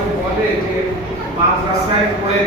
সবাই বলে যে মাদ্রাসায় পড়ে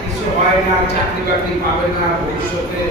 কিছু হয় না চাকরি বাকরি পাবে না, ভবিষ্যতে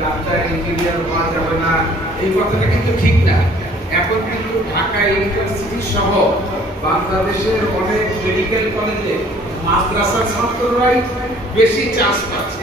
ডাক্তার ইঞ্জিনিয়ার হওয়া যাবে না। এই কথাটা কিন্তু ঠিক না। এখন কিন্তু ঢাকা ইউনিভার্সিটি সহ বাংলাদেশের অনেক মেডিকেল কলেজে মাদ্রাসার ছাত্ররাই বেশি চাষ পাচ্ছে।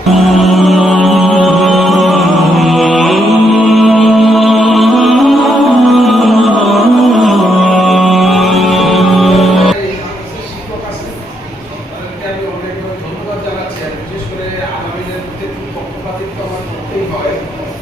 প্রতি পক্ষপাতিত্ব আমার করতেই হয়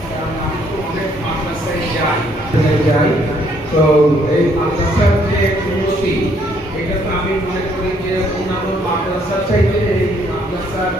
কারণ আমি তো অনেক মাদ্রাসায় যাই যাই তো এই মাদ্রাসার যে উন্নতি এটা তো আমি মনে করি যে অন্যান্য মাদ্রাসার চাইতে এই মাদ্রাসার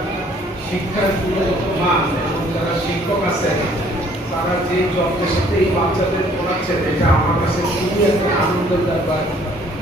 শিক্ষার গুণগত মান এবং যারা শিক্ষক আছেন তারা যে যত্নের সাথে এই বাচ্চাদের পড়াচ্ছেন এটা আমার কাছে খুবই একটা আনন্দের ব্যাপার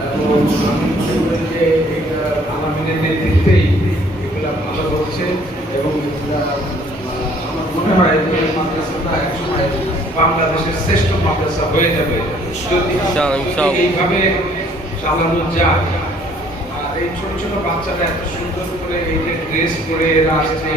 এবং আমি মনে করি যে এটা আলামিনের নেতৃত্বেই এগুলা ভালো হচ্ছে এবং আমার মনে হয় এই মাদ্রাসাটা একসময় বাংলাদেশের শ্রেষ্ঠ মাদ্রাসা হয়ে যাবে যদি। এইভাবে চালানো যায় আর এই ছোট ছোট বাচ্চারা এত সুন্দর করে এই যে ড্রেস এরা আসছে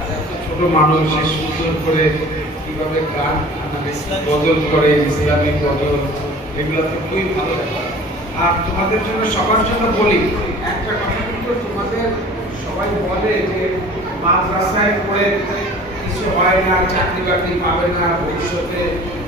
আর এত ছোট মানুষ সুন্দর করে কীভাবে গান মানে বদল করে ইসলামিক বদল এগুলো তো খুবই ভালো আর তোমাদের জন্য সবার জন্য বলি একটা কথা কিন্তু তোমাদের সবাই বলে যে মাদ্রাসায় পড়ে কিছু হয় না চাকরি বাকরি পাবে না, ভবিষ্যতে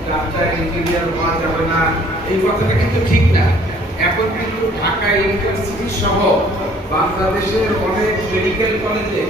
ডাক্তার ইঞ্জিনিয়ার হওয়া যাবে না। এই কথাটা কিন্তু ঠিক না। এখন কিন্তু ঢাকা ইউনিভার্সিটি সহ বাংলাদেশের অনেক মেডিকেল কলেজে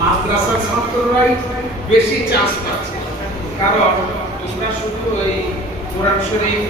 মাদ্রাসার ছাত্ররাই বেশি চান্স পাচ্ছে। কারণ তোমরা শুধু এই কোরআন শরীফ,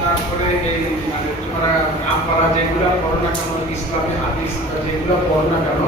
তারপরে এই মানে তোমরা আমপারা যেগুলো পড়ো না কেন, ইসলামী হাদিস যেগুলো পড়ো না কেন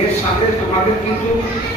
এর সাথে তোমাদের কিন্তু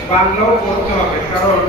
বাংলাও পড়তে হবে। কারণ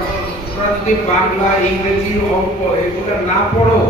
তোমরা যদি বাংলা, ইংরেজি, অঙ্ক এগুলো না পড়ো,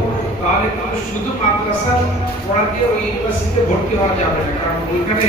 তাহলে কিন্তু শুধু মাদ্রাসার পড়া দিয়ে ওই ইউনিভার্সিটিতে ভর্তি হওয়া যাবে না। কারণ ওইখানে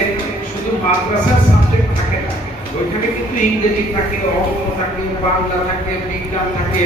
শুধু মাদ্রাসার সাবজেক্ট থাকে না। ওইখানে কিন্তু ইংরেজি থাকে, অঙ্ক থাকে, বাংলা থাকে, বিজ্ঞান থাকে,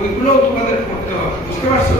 ওইগুলোও তোমাদের পড়তে হবে। বুঝতে পারছ?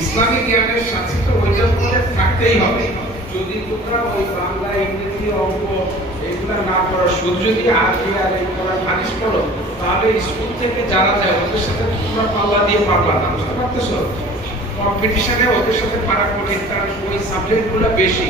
ইসলামী জ্ঞানের সাথে তো ওইটা তোমাদের থাকতেই হবে। যদি তোমরা ওই বাংলা, ইংরেজি, অঙ্ক এগুলা না পড়ো শুধু যদি আরবি আর এই কোরআন হাদিস পড়ো তাহলে স্কুল থেকে যারা যায়, ওদের সাথে তোমরা পাল্লা দিয়ে পারবা না বুঝতে পারতেছো? কম্পিটিশনে ওদের সাথে পারা কঠিন, কারণ ওই সাবজেক্টগুলো বেশি।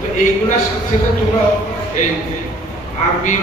তো এইগুলার সাথে সাথে তোমরা এই আরবি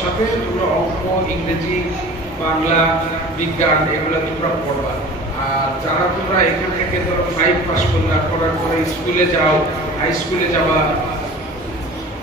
সাথে তোমরা অঙ্ক, ইংরেজি, বাংলা, বিজ্ঞান এগুলো তোমরা পড়বা। আর যারা তোমরা এখান থেকে ধরো ফাইভ পাস করলা, করার পরে স্কুলে যাও হাই স্কুলে যাওয়া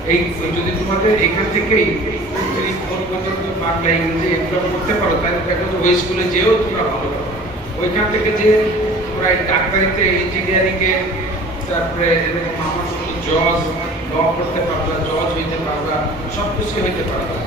এই যদি তোমাদের এখান থেকেই থ্রি ফোর পর্যন্ত বাংলা, ইংরেজি এগুলো করতে পারো, তাহলে দেখো ওই স্কুলে যেও তোমরা ভালো করো ওইখান থেকে যে তোমরা ডাক্তারিতে ইঞ্জিনিয়ারিংয়ে তারপরে এরকম আমার জজ ল করতে পারবা, জজ হইতে পারবা সব কিছু হইতে পারবা।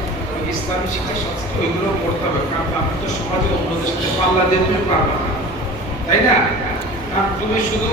ইসলামী শিক্ষার সাথে সাথে ওইগুলো করতে হবে, কারণ আপনি তো সমাজে অন্যদের সাথে পাল্লা দিয়ে তুমি পারবা না। তাই না? কারণ তুমি শুধু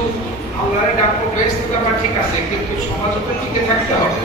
আল্লাহরে ডাকো বেশ বা ঠিক আছে, কিন্তু সমাজে তো টিকে থাকতে হবে।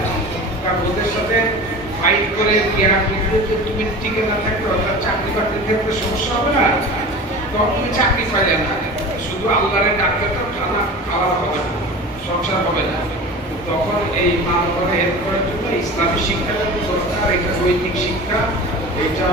কারণ ওদের সাথে ফাইট করে জ্ঞান বিদ্যুৎ তুমি টিকে না থাকলে অর্থাৎ চাকরি বাকরির ক্ষেত্রে সমস্যা হবে না। তখন তুমি চাকরি পাইলে না। শুধু আল্লাহরে ডাকলে তো খানা খাওয়া হবে না, সংসার হবে না। তখন এই মানবতা হেল্প করার জন্য ইসলামী শিক্ষাটা খুব দরকার, এটা নৈতিক শিক্ষা, এটা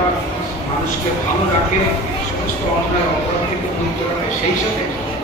মানুষকে ভালো রাখে, সমস্ত অন্যায় অপরাধ থেকে মুক্ত রাখে, সেই সাথে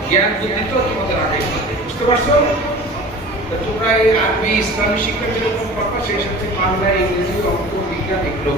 জ্ঞান বুদ্ধিতেও তোমাদের আগে বুঝতে পারছ? তা তোমরা এই আরবি, ইসলামী শিক্ষা যেরকম করবা সেই সাথে বাংলা, ইংরেজি, অঙ্ক, বিজ্ঞান এগুলো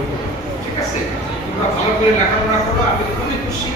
ঠিক আছে? তোমরা ভালো করে লেখাপড়া করো, আমি খুবই খুশি।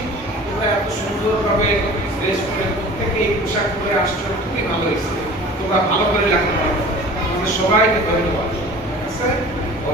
তোমরা এত সুন্দরভাবে ড্রেস করে প্রত্যেকে এই পোশাক পরে আসছো, খুবই ভালো হয়েছে। তোমরা ভালো করে লেখাপড়া করো। তোমাদের সবাইকে ধন্যবাদ। ঠিক আছে? ও